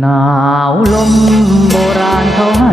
หนาวลมโบราณเขาให้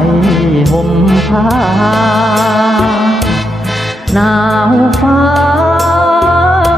ห่มผ้า หนาวฟ้า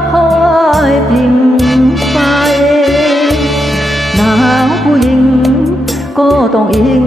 เขาให้พิงไฟ หนาวผู้หญิงก็ต้องอิง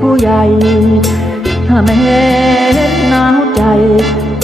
ผู้ใหญ่ ถ้าแม้หนาวใจ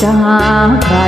จะหาใคร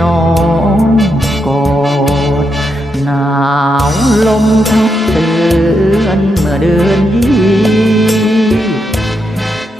นอน มทักเตือนเมื่อเดือนยี่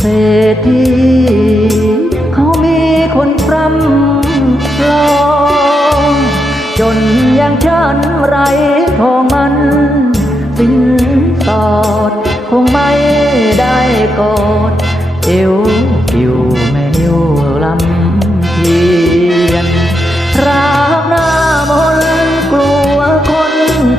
เศรษฐีเขามีคนพรำรองจนอยังฉันไรทองมันสินสอด คงไม่ได้กอดเอว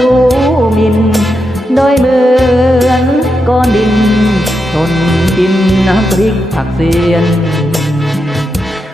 ดูหมินโดยเหมือนก้อนดินทนกินน้ำพริกผักเสียน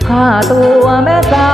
ค่าตัวแม่สา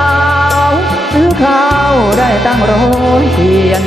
วซื้อข้าวได้ตั้งร้อยเพียน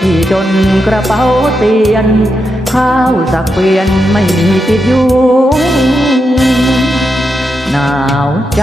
ที่จนกระเป๋าเตียน ข้าวสักเปลี่ยนไม่มีติดอยู่หนาวใจ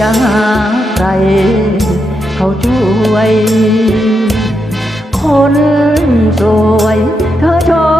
จะหาใครเขาช่วย คนสวย เธอชอ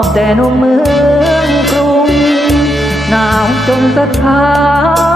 บแต่หนุ่มเมืองกรุง หนาวจนสะท้า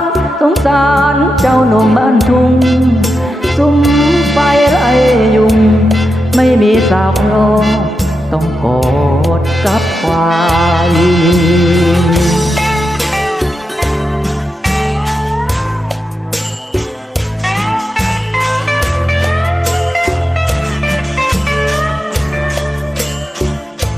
นสงสารเจ้าหนุ่มบ้านทุ่งสุมไฟไล่ยุง ไม่มีสาวโลต้องกอดกับควาย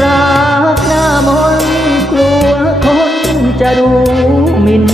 รักหน้ามนกลัวคนจะดูหมิน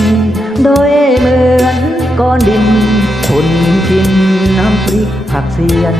โดยเหมือนก้อนดินทนกินน้ำพริกผักเสียน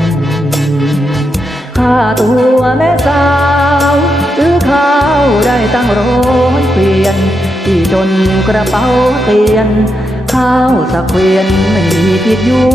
ค่าตัวแม่สาวซื้อข้าวได้ตั้งร้อยเปลี่ยน ที่จนกระเป๋าเตียน ข้าวสักเกวียนไม่มีผิดอยู่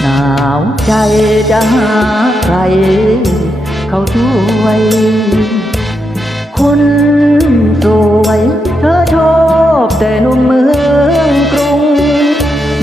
หนาวใจจะหาใคร เขาด้วยคนสวย เธอชอบแต่หนุ่มเมืองกรุง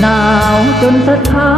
หนาวจนสะท้า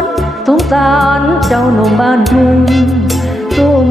นสงสารเจ้าหนุ่มบ้านทุ่งสุ่ม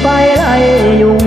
ไฟไล่ยุง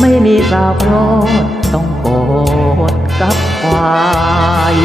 ไม่มีสาวโปรดต้องโกดกับควาย